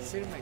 Sir, my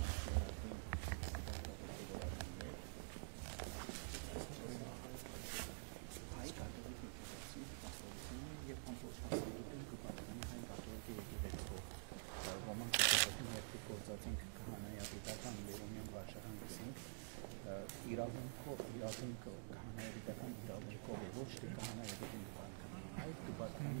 իրավունքը քահանայական իրավունքով է, ոչ թե քահանայական իրավունքով։ Այդ կպատկանի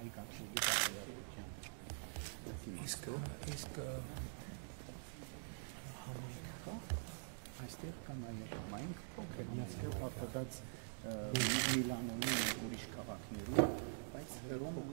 այ կապսուլի բարեյական։ Իսկ իսկ համայնք կա, այստեղ կա նաև համայնք փոքր, այստեղ հաստատած Միլանոյի ուրիշ քաղաքներում, բայց Հռոմը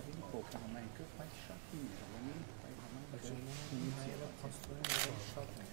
ավելի փոքր համայնքը, բայց շատ ունի այ համայնքը շատ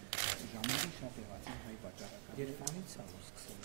ժամերի շատ եղած հայ վաճառական։ երբանից է որ սկսել։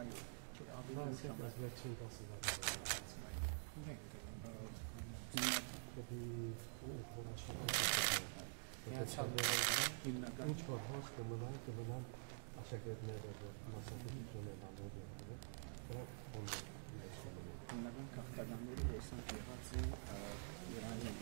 Այո, ավելի շատ Միացյալ հիմնական Ինչ որ հոս կմնան, կմնան աշակերտները, որ մասնակցություն են անում եղել, դրանք հիմնական քաղաքականների հոսանք եղած է Իրանի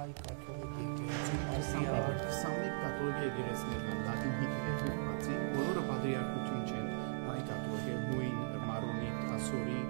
հայ կաթոլիկ եկեղեցի ասիա արտասամի կաթոլիկ եկեղեցիներն դատին հիդրետ ուղղացի բոլորը պատրիարքություն չեն հայ կաթոլիկ հույն մարունի ասորի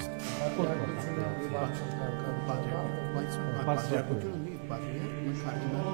իսկ պատրիարքությունը մի պատրիարք մի կարդինալ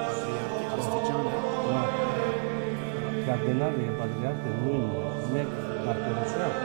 պատրիարքի աստիճանը կարդինալը եւ պատրիարքը նույնն մեկ կարգերությամբ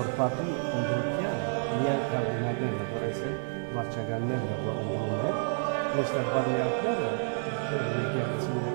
որ պատի ընդրկյան միակ կարդինալներն է որպես վարչականներն են, որ ընդունում են, այստեղ պատրիարքները եկեղեցիների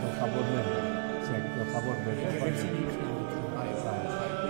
գլխավորներն են, ցեք գլխավորներն են,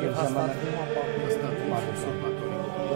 եւ հաստատվում հաստատվում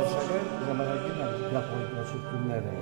Այսօր ժամանակին գլխավորությունները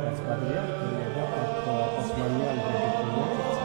բայց պատրիարքը եղավ այդ Օսմանյան դեպքերից,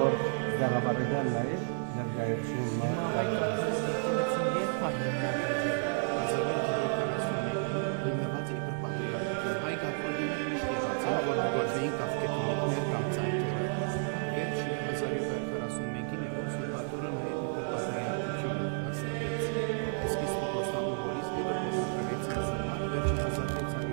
որ դարավարական նաև ներկայացումը հիմնված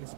Olha esse.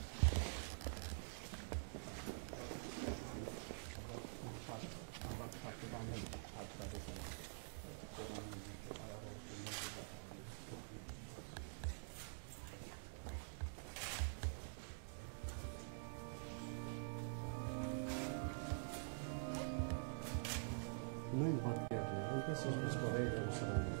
Նույն պատկերն է, այնպես ինչպես կորեյ Երուսաղեմում։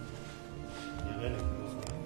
Եղել եք Մոսկվայում։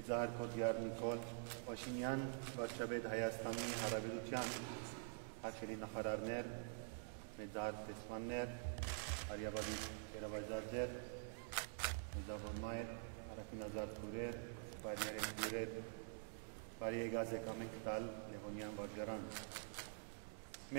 Ժամանակ։ Մեծահարկոդյար Նիկոլ Փաշինյան, վարչապետ Հայաստանի Հանրապետության հաշելի նախարարներ, մեծահարկ տեսմաններ, արիավադի Կերավայզաձեր, մեծավոր մայր, Արաքինազար Թուրեր, բարիներեն Թուրեր, բարի եկած եկամ եք տալ Լևոնյան վարժարան։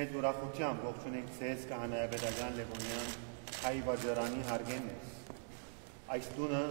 Մեծ ուրախությամբ ողջունենք ցեզ կահանայապետական Լևոնյան հայ վարժարանի հարգեն ես։ Այս տունը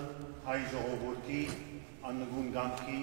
հայ ժողովրդի աննգուն գամքի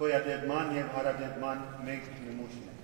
գոյադեդման եւ հարադեդման մեկ նմուշն է։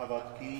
Հավատքի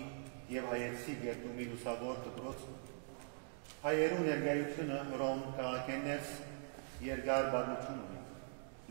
եւ հայեցի գերտումի լուսավոր դպրոցն Հայերու ներկայությունը Հռոմ քաղաքեններս երկար բառնություն ունի։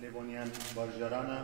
Լևոնյան վարժարանը,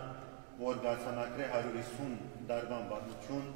որ գարցանակրե 150 դարվան բառնություն,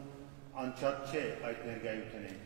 անչափ չէ այդ ներկայությունն,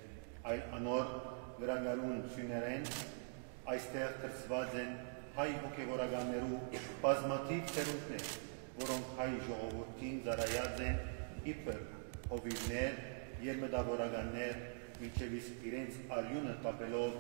այլ անոր գրագարուն սյուներեն այստեղ թրծված են հայ հոգևորականներու բազմաթիվ ծերունքներ, որոնք հայ ժողովրդին զարայած են իբր հովիվներ, երմդավորականներ, միջև իսկ իրենց արյունը տապելով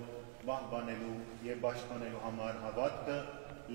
վահբանելու եւ պաշտպանելու համար հավատքը,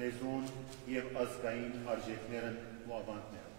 լեզուն եւ ազգային արժեքներն ու ավանդները։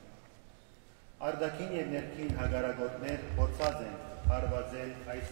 Արդակին եւ ներքին հագարագոտներ փորձած են հարվածել այս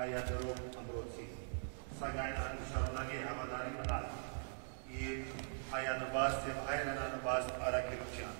հայադրող ամրոցի, սակայն այն շարունակի հավատարիմ մնալ իր հայանվազ եւ հայրենանվազ արակելության,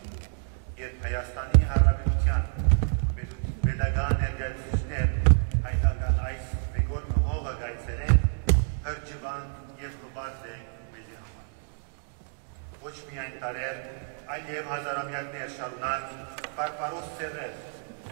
երբ Հայաստանի Հանրապետության pedagogan ներկայացուցիչներ հայկական այս մեգոր հողը գայցել են հրջվան եւ հբարտ է մեզի համար։ Ոչ միայն տարեր, այլ եւ հազարամյակներ շարունակ բարբարոս սերեր,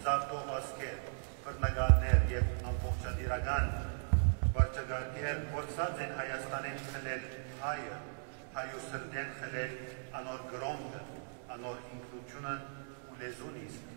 զավտող ասկեր, բռնականներ եւ ամբողջադիրական վարչագարտներ փորձած են Հայաստանին խլել հայը, հայու սրդեն խլել անոր գրոմը, անոր ինքնությունը ու լեզուն իսկ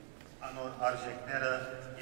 անոր արժեքները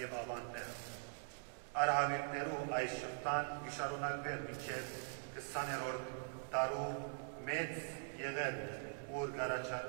եւ ավանդները։ Արհավիրներու այս շփտան գիշարունակվեր մինչև 20-րդ տարու մեծ եղել ուր գարաչար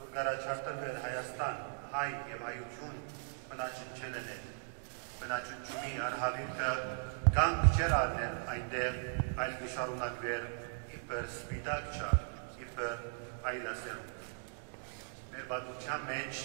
ուր գարաչարտվեր Հայաստան հայ եւ հայություն բնաճնչել են բնաճնչումի արհավիրքը կանգ չեր առնել այնտեղ այլ գիշարունակվեր իբր սպիտակ չար, իբր այլասերում։ Մեր բացության մեջ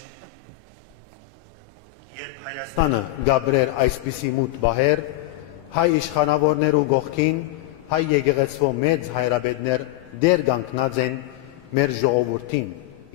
երբ Հայաստանը գաբրեր այսպիսի մութ բահեր, հայ իշխանավորներու գողքին հայ եկեղեցվո մեծ հայրաբեդներ դեր գանքնած են մեր ժողովրդին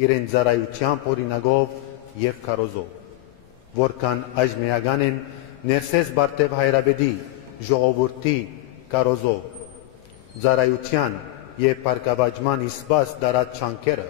իրեն ծարայությամբ օրինագով եւ քարոզով որքան այժմեական են ներսես բարտև հայրաբեդի ժողովրդի քարոզով ծարայության եւ բարգավաճման իսպաս դարած չանկերը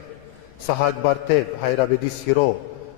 սահակ բարտև հայրաբեդի սիրո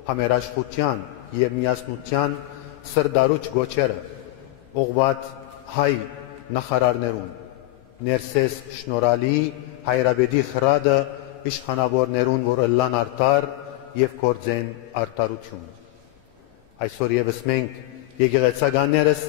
համերաշխության եւ միասնության սրդարուչ գոչերը ողբատ հայ նախարարներուն ներսես շնորալի հայրաբեդի խրադը իշխանավորներուն որ լան արտար եւ կորձեն արտարություն այսօր եւս մենք եկեղեցականներս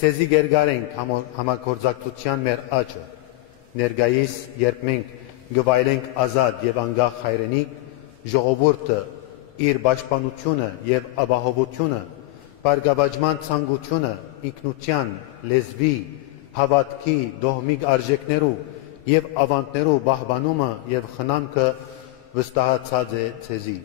ցեզի գերգարենք համակորձակցության մեր աճը ներգայիս երբ մենք գվայելենք ազատ եւ անգախ հայրենիք ժողովուրդը իր պաշտպանությունը եւ ապահովությունը, բարգավաճման ցանկությունը, ինքնության, լեզվի, հավատքի, դողմիկ արժեքներու եւ ավանդներու բահբանումը եւ խնամքը վստահացած է ցեզի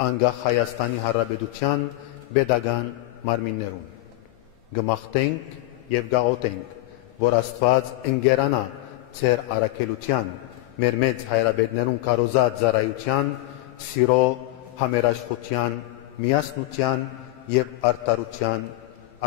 անգախ Հայաստանի Հանրապետության pedagogan մարմիններուն գմախտենք եւ գաղոտենք որ Աստված ընկերանա ծեր արակելության մեր մեծ հայրաբեդներուն կարոզած զարայության սիրո համերաշխության, միասնության եւ արտարության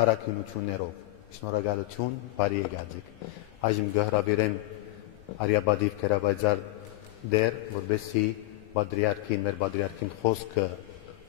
արակինություններով։ Շնորհակալություն, բարի եկածիք։ Այժմ գհրաբերեմ Արիաբադիվ Կերաբայձար դեր, որբեսի բադրիարքին, մեր բադրիարքին խոսքը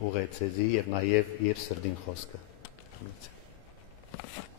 ուղեցեզի եւ նաեւ իր սրդին խոսքը։ Thank you.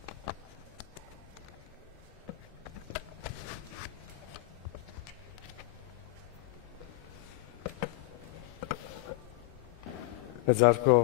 Մեծարկո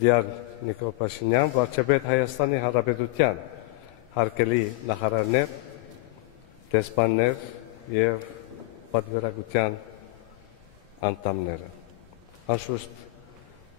Դիար Նիկոլ Փաշինյան, վարչապետ Հայաստանի Հանրապետության հարկելի նախարարներ, դեսպաններ եւ պատվիրակության անդամները։ Անշուշտ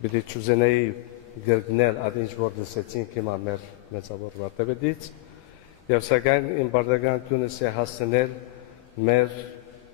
պիտի ճուզենեի գրգնել այդ ինչ որ դասեցինք հիմա մեր մեծավոր վարդապետից եւ սակայն իմ բարդականությունս է հասցնել մեր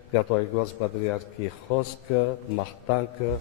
Գատոյգոս Պատրիարքի խոսքը, մաղթանքը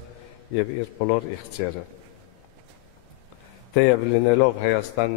եւ իր բոլոր իղծերը։ Թեև լինելով Հայաստան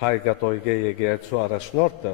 հայ գատոյգե եկեղեցու առաջնորդը,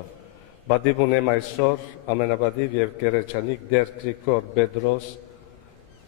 բադիվ ունեմ այսօր ամենաբադիվ եւ գերեչանիկ դեր Գրիգոր Պետրոս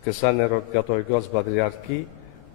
20-րդ գատոյգոս Պատրիարքի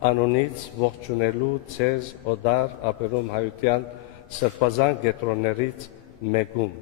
անունից ողջունելու ցեզ օդար ապերում հայության սրբազան գետրոններից մեկում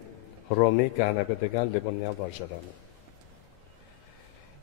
Հռոմի կանապետական Լևոնյան վարժարանը։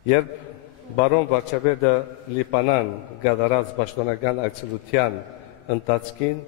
Երբ բարոն վարչապետը Լիբանան գդարած պաշտոնական այցելության ընթացքին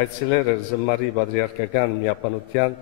այցելեր էր զմարի պատրիարքական միապանության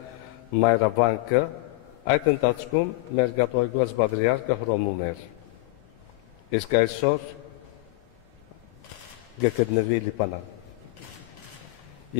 մայրավանկը, այդ ընթացքում մեր գատոյգոց պատրիարքը հռոմում էր։ Իսկ այսօր գտնվի Լիբանան։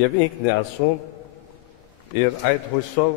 Եվ ինքն է ասում իր այդ հույսով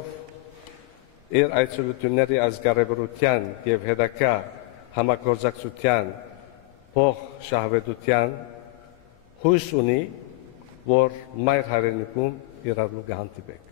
իր այցելությունների ազգարեվրության եւ հետակա համագործակցության փող շահվետության հույս ունի, որ մայր հայրենիքում իրարու կհանդիպեք։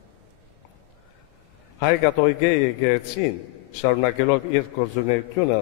Հայ կաթողիկե եկեղեցին շարունակելով իր գործունեությունը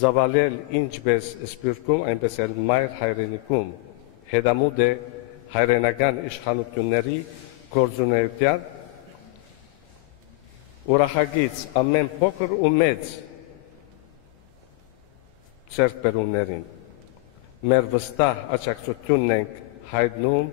զավալել ինչպես Սպիրկում, այնպես էլ մայր հայրենիքում հետամուտ է հայրենական իշխանությունների գործունեության ուրախագից ամեն փոքր ու մեծ ցերկբերումներին մեր վստահ աջակցությունն ենք հայտնում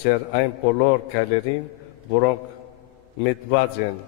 ձեր այն բոլոր քայլերին, որոնք միտված են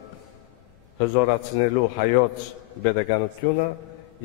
հզորացնելու հայոց բեդականությունը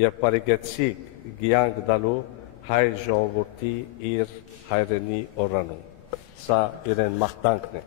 եւ բարիգեցիկ գյանք դալու հայ ժողովրդի իր հայրենի օրանում։ Սա իրեն մաղթանքն է։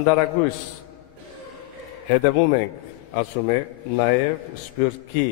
Անդարագույս հետևում ենք, ասում է, նաև սպյուրքի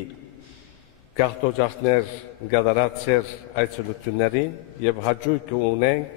գաղթոջախներ գադարացեր այցելություններին եւ հաջույք ունենք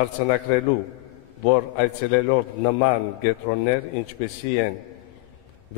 արցանակրելու, որ այցելելով նման գետրոններ, ինչպեսի են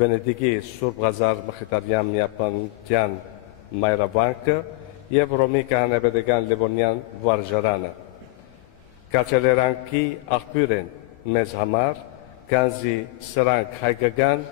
Վենետիկի Սուրբ Ղազար Մխիթարյան միապանության մայրավանկը եւ Ռոմի կանեբեդեգան Լևոնյան վարժարանը։ Կաչելերանքի աղբյուր են մեզ համար գանզի սրանք հայկական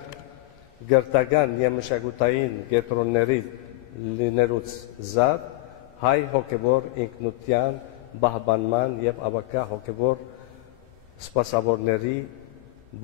գրտական եւ մշակութային կետրոնների լինելուց զատ հայ հոգևոր ինքնության բահբանման եւ ավակա հոգևոր սպասավորների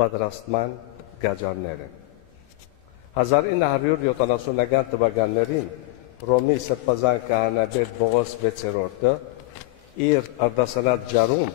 պատրաստման գաջարները 1970-ական թվականներին Ռոմի սրբազան կահանաբեդ Բողոս 6-րդը իր արդասանատ ջարում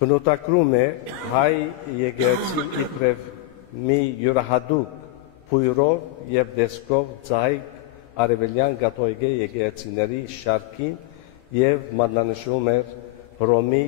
բնոտակրում է հայ եկեղեցի իբրև մի յուրահատուկ փույրով եւ դեսկով ծայք արևելյան գաթողիկե եկեղեցիների շարքին եւ մատնանշում էր Հռոմի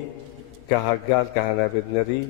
կահագալ կահանավետների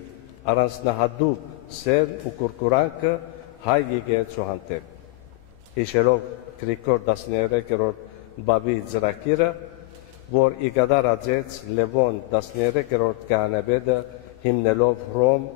առանձնահատուկ սեր ու կուրկուրանքը հայ եկեղեցու հանդեպ։ Հիշելով Գրիգոր 13-րդ բաբի ծրագիրը որ իգադար ածեց Լևոն 13-րդ կահանաբեդը հիմնելով Ռոմ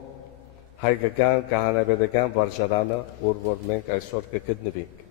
հայկական կահանաբեդական վարժարանը, որ որ մենք այսօր կգտնվենք,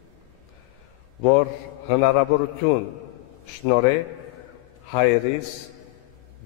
որ հնարավորություն շնորե հայերիս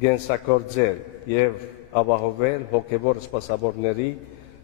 գենսակորձել եւ ապահովել հոգեվոր սպասավորների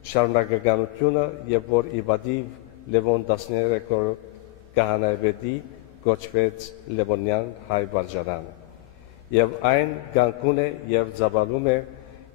շարունակականությունը եւ որ իվադիվ Լևոն 13-րդ կահանայբեդի կոչվեց Լևոնյան հայ վարժարանը։ Եվ այն գանկուն է եւ զավալում է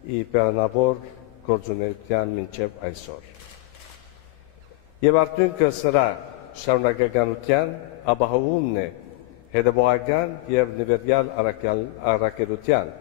ի պերանավոր գործունեության մինչև այսօր։ Եվ արդյունքը սրա շարունակականության ապահովումն է հետևողական եւ նվերյալ առաքելության,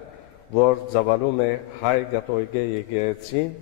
որ զավալում է հայ գաթողիկե եկեղեցին,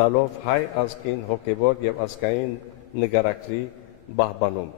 դալով հայ ազգին հոգևոր եւ ազգային նկարագրի բահբանում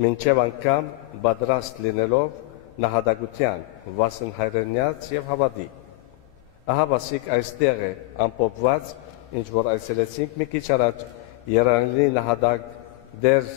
մինչև անգամ պատրաստ լինելով նահատակության, վասն հայրենյաց եւ հավատի։ Ահա բասիկ այստեղ է ամփոփված, ինչ որ այցելեցինք մի քիչ առաջ Երանելի նահատակ դեր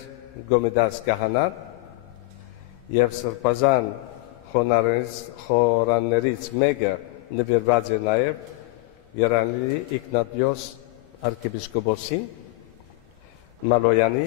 Գոմեդաս կահանան եւ սրբազան խոնարհներից խորաններից մեկը նվիրված է նաեւ Երանելի Իգնատիոս arczepiskopոսին Մալոյանի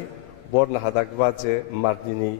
որ նահատակված է Մարտինի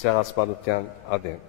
ցեղասպանության ադեն։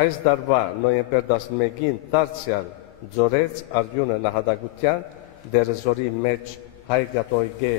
Այս դարվա նոյեմբեր 11-ին դարձյալ ձորեց Արյունը նահատակության դերզորի մեջ հայ գատոյգե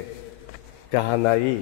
կահանայի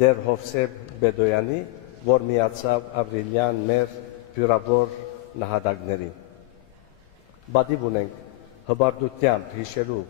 դեր Հովսեփ Բեդոյանի, որ միացավ ապրիլյան մեր բյուրավոր նահատակներին։ Բադիվ ունենք հբարդությամբ հիշելու,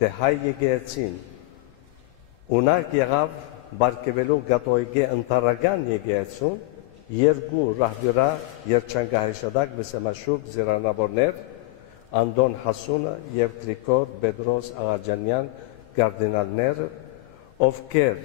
թե հայ եկեղեցին ունակ եղավ բարգեվելու գատոյգե ընտարական եկեղեցուն երկու ռահվիրա երջանկահեշտակ վսեմաշուկ զերանավորներ Անդոն Հասունը եւ Գրիգոր Պետրոս Աղաջանյան կարդինալները ովքեր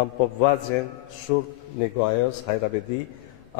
ամփոփված են Սուրբ Նիկոայոս Հայրաբեդի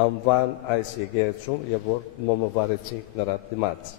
անվան այս եկեղեցում եւ որ մոմովարեցին նրա դիմաց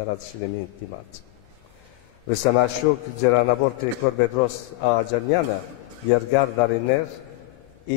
նրա շիրեմի դիմաց Վսեմաշուկ Ջերանավոր Գրիգոր Պետրոս Աղաջանյանը երկար դարիներ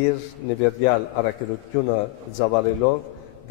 իր նվերդյալ առաքելությունը ծավալելով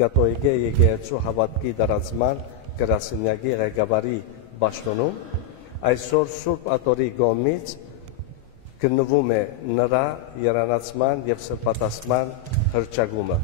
գատոյգե եկեղեցու հավատքի դարացման գրասենյակի ղեկավարի պաշտոնում այսօր Սուրբ Ատորի գոմից գտնվում է նրա երանացման եւ սրբատասման հրճագումը,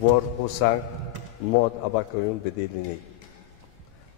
որ հուսանք մոտ աբակոյուն պիտի լինի։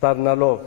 Դառնալով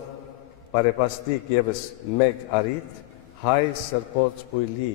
բարեպաստիկ եւս մեկ արիտ հայ սրբոց բույլի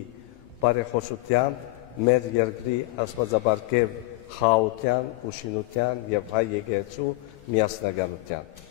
բարեխոսությամբ մեր երկրի աստվածաբարգև խաղաղության, ուշինության եւ հայ եկեղեցու միասնականության։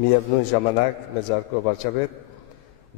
Միևնույն ժամանակ մեծարկո վարչապետ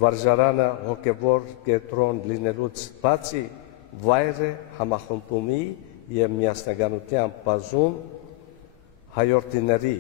վարժարանը հոգևոր կետրոն լինելուց բացի վայր է համախմբումի եւ միասնականության բազում հայորդիների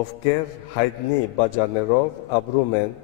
ովքեր հայտնի բաժաներով ապրում են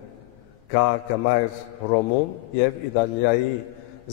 քաղաքամայր Հռոմում եւ Իտալիայի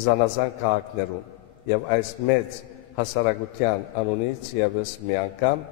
զանազան քաղաքներում եւ այս մեծ հասարակության անունից եւս մի անգամ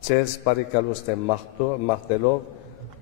Ձեզ բարեկալուստ եմ մաղթելով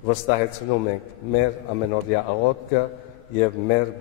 վստահեցնում ենք մեր ամենօրյա աղոթքը եւ մեր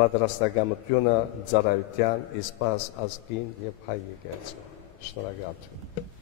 պատրաստակամությունը ծառայության իսպաս ազգին եւ հայ եկեղեցու։ Շնորհակալություն։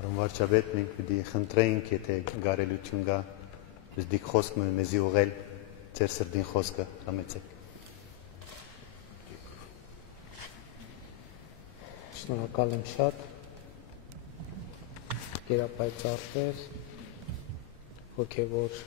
Բարոն վարչապետ, մենք պիտի խնդրեինք, եթե գարելություն կա, դիք խոսքը մեզի ուղել ձեր սրտին խոսքը համեցեք։ Շնորհակալ եմ շատ։ Գերապայծառներ, հոգևոր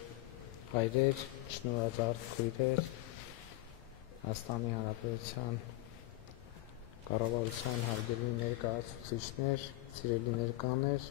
հայրեր, շնորհազարդ քույրեր, Հայաստանի Հանրապետության կառավարության հարգելի ներկայացուցիչներ, սիրելի ներկաներ,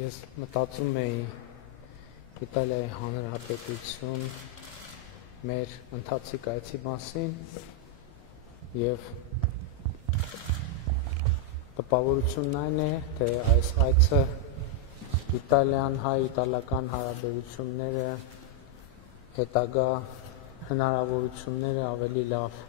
ես մտածում էի Իտալիայի Հանրապետություն մեր ընթացիկ այցի մասին եւ տպավորությունն այն է, թե այս այցը Իտալիան հայ-իտալական հարաբերությունները հետագա հնարավորությունները ավելի լավ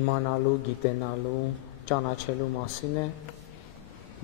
իմանալու, գիտենալու ճանաչելու մասին է,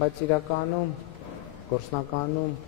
բայց իրականում գործնականում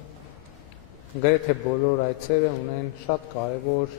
գրեթե բոլոր այցերը ունեն շատ կարևոր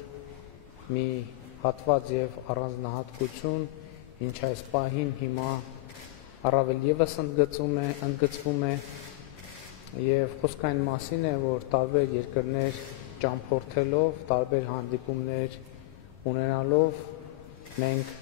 մի հատված եւ առանձնահատկություն, ինչ այս պահին հիմա առավել եւս ընդգծում է, ընդգծվում է եւ խոսքը այն մասին է, որ տարբեր երկրներ ճամփորդելով, տարբեր հանդիպումներ ունենալով մենք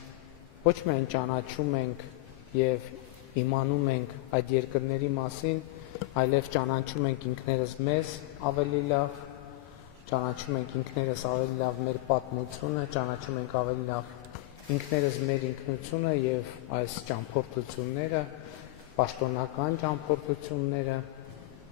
ոչ միայն ճանաչում ենք եւ իմանում ենք այդ երկրների մասին, այլև ճանաչում ենք ինքներս մեզ ավելի լավ, ճանաչում ենք ինքներս ավելի լավ մեր պատմությունը, ճանաչում ենք ավելի լավ ինքներս մեր ինքնությունը եւ այս ճամփորդությունները, պաշտոնական ճամփորդությունները,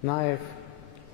նաեւ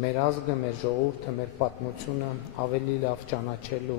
մեր ազգը, մեր ժողովուրդը, մեր պատմությունը ավելի լավ ճանաչելու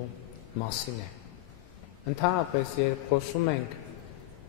մասին է։ Ընդհանրապես, երբ խոսում ենք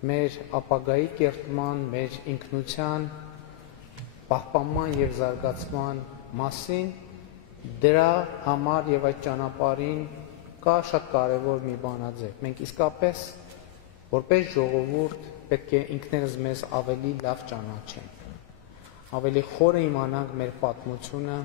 մեր ապագայի կերտման, մեր ինքնության պահպանման եւ զարգացման մասին դրա համար եւ այդ ճանապարհին կա շատ կարեւոր մի բանաձև։ Մենք իսկապես որպես ժողովուրդ պետք է ինքներս մեզ ավելի լավ ճանաչենք։ Ավելի խորը իմանանք մեր պատմությունը,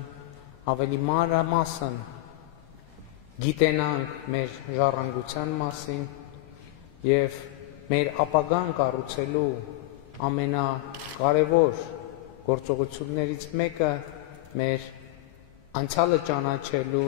ավելի մանրամասն գիտենանք մեր ժառանգության մասին եւ մեր ապագան կառուցելու ամենակարևոր գործողություններից մեկը մեր անցյալը ճանաչելու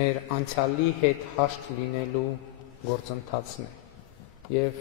մեր անցյալի հետ հաշտ լինելու գործընթացն է։ Եվ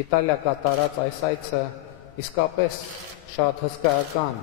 Իտալիա կատարած այս այցը իսկապես շատ հսկայական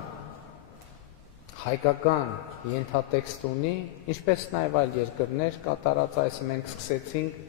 հայկական ենթատեքստ ունի, ինչպես նաև այլ երկրներ կատարած այս մենք սկսեցինք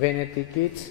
Վենետիկից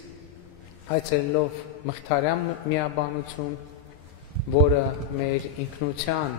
այցելելով Մխիթարյան միաբանություն, որը մեր ինքնության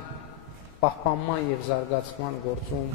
պահպանման եւ զարգացման գործում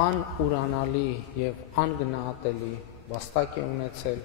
անուրանալի եւ անգնահատելի վաստակ է ունեցել։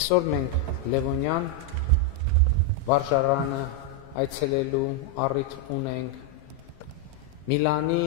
Այսօր մենք Լևոնյան վարժարանը այցելելու առիթ ունենք Միլանի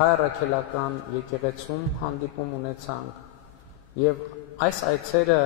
հայ առաքելական եկեղեցում հանդիպում ունեցանք եւ այս այցերը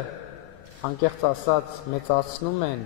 անկեղծ ասած մեծացնում են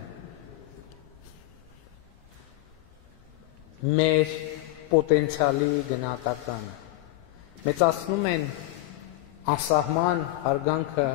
մեր պոտենցիալի գնահատականը մեծացնում են անսահման արգանքը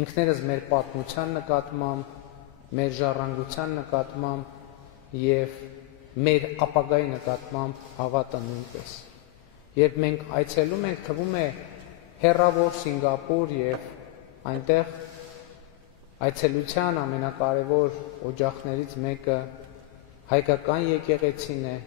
ինքներս մեր պատմության նկատմամբ, մեր ժառանգության նկատմամբ եւ մեր ապագայի նկատմամբ հավատը նույնպես։ Երբ մենք այցելում ենք, թվում է հերրավոր Սինգապուր եւ այնտեղ այցելության ամենակարևոր օջախներից մեկը հայկական եկեղեցին է,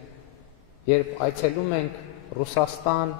երբ այցելում ենք Ռուսաստան,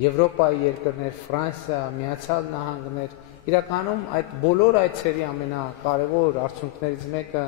Եվրոպայի երկրներ, Ֆրանսիա, Միացյալ Նահանգներ, իրականում այդ բոլոր այցերի ամենակարևոր արդյունքներից մեկը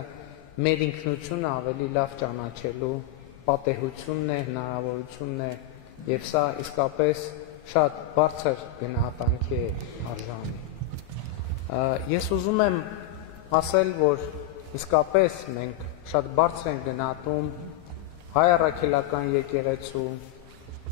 մեր ինքնությունը ավելի լավ ճանաչելու պատեհությունն է, հնարավորությունն է եւ սա իսկապես շատ բարձր գնահատանքի է արժանի։ Ես ուզում եմ ասել, որ իսկապես մենք շատ բարձր ենք գնահատում հայ առաքելական եկեղեցու,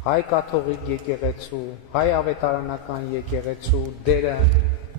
հայ կաթողիկ եկեղեցու, հայ ավետարանական եկեղեցու դերը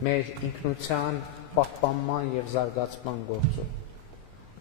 մեր ինքնության պահպանման եւ զարգացման գործում։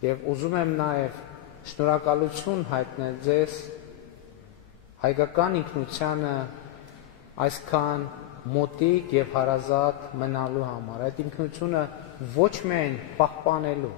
Եվ ուզում եմ նաև շնորհակալություն հայտնել ձեզ հայկական ինքնությանը այսքան մոտիկ եւ հարազատ մնալու համար։ Այդ ինքնությունը ոչ միայն պահպանելու,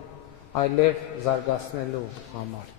այլև զարգացնելու համար։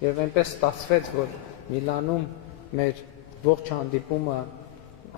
Եվ այնպես ստացվեց, որ Միլանում մեր ողջ հանդիպումը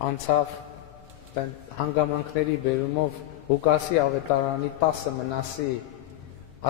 անցավ հանգամանքների բերումով Ղուկասի ավետարանի 10 մնասի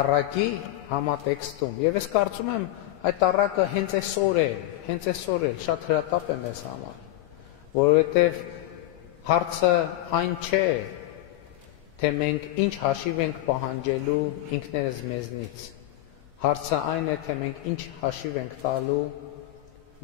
առակի համատեքստում։ Եվ ես կարծում եմ այդ առակը հենց այսօր է, հենց այսօր է շատ հրատապ է մեզ համար, որովհետև հարցը այն չէ, թե մենք ինչ հաշիվ ենք պահանջելու ինքներս մեզնից։ Հարցը այն է, թե մենք ինչ հաշիվ ենք տալու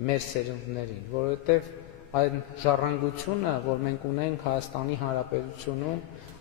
մեր սերունդներին, որովհետև այն ժառանգությունը, որ մենք ունենք Հայաստանի Հանրապետությունում,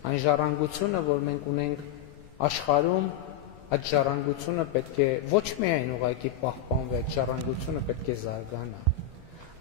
այն ժառանգությունը, որ մենք ունենք աշխարհում, այդ ժառանգությունը պետք է ոչ միայն ուղղակի պահպանվի, այդ ժառանգությունը պետք է զարգանա։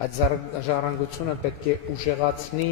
Այդ ժառանգությունը պետք է ուժեղացնի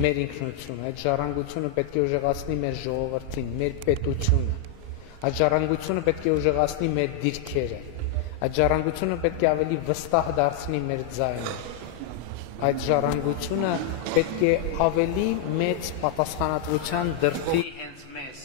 մեր ինքնությունը, այդ ժառանգությունը պետք է ուժեղացնի մեր ժողովրդին, մեր պետությունը։ Այդ ժառանգությունը պետք է ուժեղացնի մեր դիրքերը։ Այդ ժառանգությունը պետք է ավելի վստահ դարձնի մեր ձայնը։ Այդ ժառանգությունը պետք է ավելի մեծ պատասխանատվության դրդի հենց մեզ,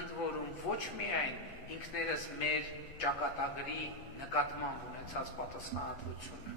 ընդ որում ոչ միայն ինքներս մեր ճակատագրի նկատմամբ ունեցած պատասխանատվությունը,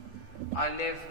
այլև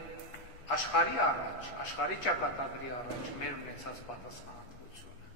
աշխարհի առաջ, աշխարհի ճակատագրի առաջ մեր ունեցած պատասխանատվությունը,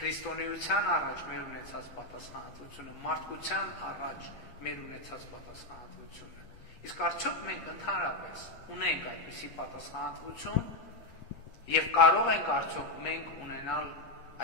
քրիստոնեության առաջ մեր ունեցած պատասխանատվությունը, մարդկության առաջ մեր ունեցած պատասխանատվությունը։ Իսկ արդյոք մենք ընդհանրապես ունենք այդպիսի պատասխանատվություն եւ կարող ենք արդյոք մենք ունենալ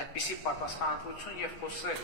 այդպիսի պատասխանատվություն եւ խոսել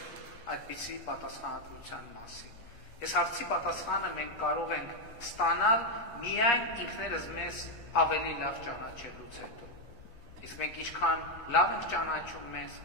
այդպիսի պատասխանատվության մասին։ Այս հարցի պատասխանը մենք կարող ենք ստանալ միայն ինքներս մեզ ավելի լավ ճանաչելուց հետո։ Իսկ մենք ինչքան լավ ենք ճանաչում մեզ,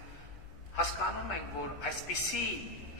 հասկանում ենք, որ այսպիսի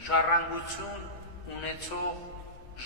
ժառանգություն ունեցող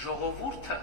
ժողովուրդը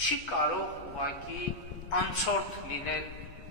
չի կարող ուղակի անցորդ լինել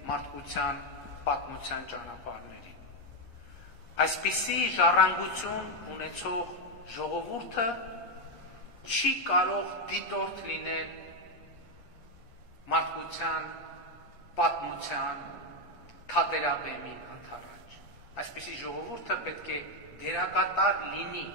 մարդկության պատմության ճանապարհներ Այսպիսի ժառանգություն ունեցող ժողովուրդը չի կարող դիտորդ լինել մարդկության պատմության թատերաբեմին ընդառաջ։ Այսպիսի ժողովուրդը պետք է դերակատար լինի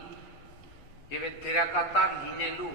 եւ այդ դերակատար լինելու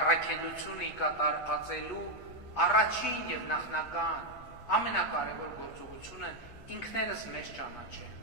առաքելությունը կատարածելու առաջին եւ նախնական ամենակարևոր գործողությունը ինքներս մեզ ճանաչել,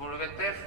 որովհետեւ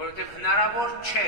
որովհետեւ հնարավոր չէ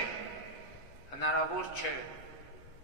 հնարավոր չէ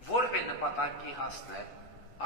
որևէ նպատակի հասնել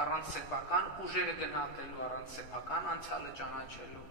առանց սեփական ուժերը գնահատելու, առանց սեփական անցյալը ճանաչելու,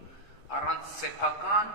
առանց սեփական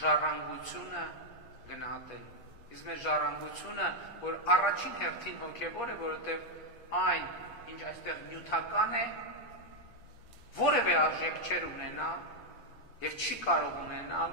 ժառանգությունը գնահատելու։ Իսկ մեր ժառանգությունը, որ առաջին հերթին հոգևոր է, որովհետև այն, ինչ այստեղ նյութական է, որևէ արժեք չեր ունենալ եւ չի կարող ունենալ,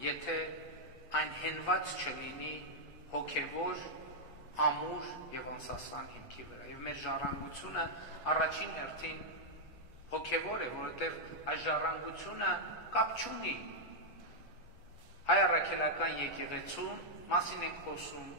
եթե այն հենված չլինի հոգևոր ամուր եւ անսասան հիմքի վրա։ Եվ մեր ժառանգությունը առաջին հերթին հոգևոր է, որովհետեւ այս ժառանգությունը կապ չունի հայ առաքելական եկեղեցում մասին ենք խոսում,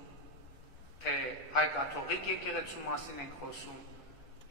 թե հայ կաթողիկ եկեղեցու մասին ենք խոսում,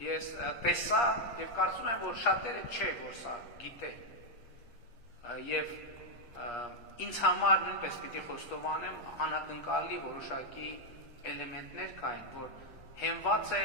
ես տեսա եւ կարծում եմ, որ շատերը չէ, որ սա գիտե։ Եվ ինձ համար նույնպես պիտի խոստովանեմ անակնկալի որոշակի էլեմենտներ կային, որ հենված է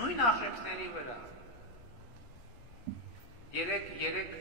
նույն արժեքների վրա։ Երեք երեք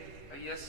ես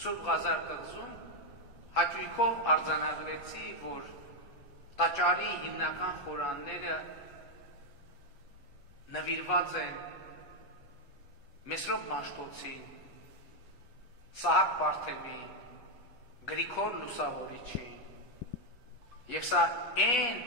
Սուրբ Ղազար կղզում հաճույքով արձանագրեցի, որ տաճարի հիմնական խորանները նվիրված են Մեսրոպ Մաշտոցին, Սահակ Պարթևին, Գրիգոր Լուսավորիչին, Եվ սա այն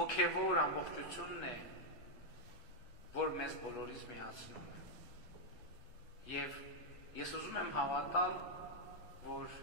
հոգևոր ամբողջությունն է, որ մեզ բոլորիս միացնում է։ Եվ ես ուզում եմ հավատալ, որ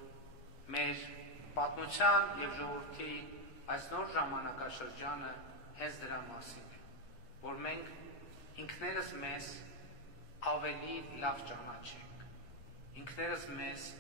մեր պատմության եւ ժողովրդի այս նոր ժամանակաշրջանը հենց դրա մասին է, որ մենք ինքներս մեզ ավելի լավ ճանաչենք, ինքներս մեզ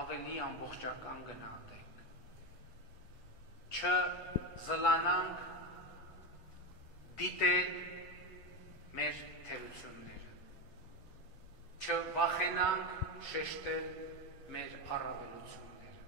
ավելի ամբողջական գնահատենք չզլանանք դիտել մեր թերությունները, չվախենանք շեշտել մեր առավելությունները,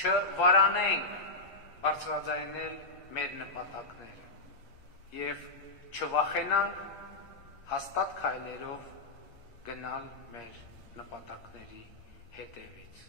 չվարանենք բարձրաձայնել մեր նպատակները և չվախենանք հաստատ քայլերով գնալ մեր նպատակների հետևից։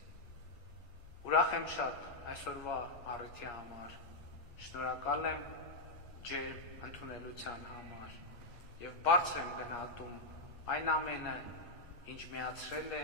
Ուրախ եմ շատ այսօրվա առիթի համար։ Շնորհակալ եմ ջեր ընդունելության համար եւ բարձր եմ գնահատում այն ամենը, ինչ միացրել է,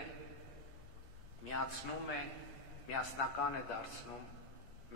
միացնում է, միասնական է դարձնում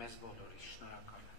մեզ բոլորիս։ Շնորհակալ եմ։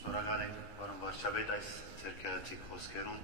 Շնորհակալ եմ, պարոն վարչապետ, այս ցերկայացիկ խոսքերում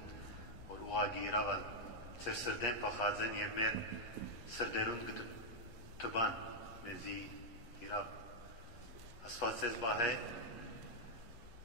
ուղագի իրավան ծեր սրդեն պախած են և մեր սրդերուն կտբան մեզի իրավ ասվածես բահ է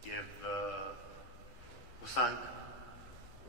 և ուսանք,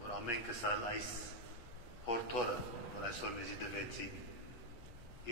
որ ամենքը սալ այս հորդորը, որ այսօր մեզի դվեցի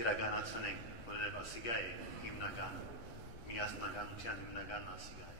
իրականացնենք, որև ասիգա է հիմնական, միասնականության հիմնական ասիգա է,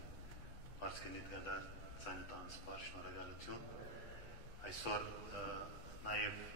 վարսկենիտ գադար ծանտանց պար շնորագալություն, այսօր նաև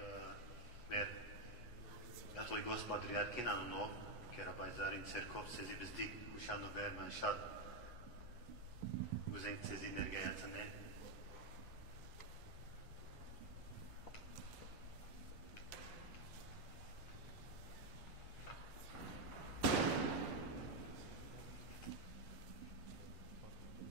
մեր Dakle, não no, kera bajzarin cerkov sezi bizdik, kuşanu vermen şad, guzenk sezi também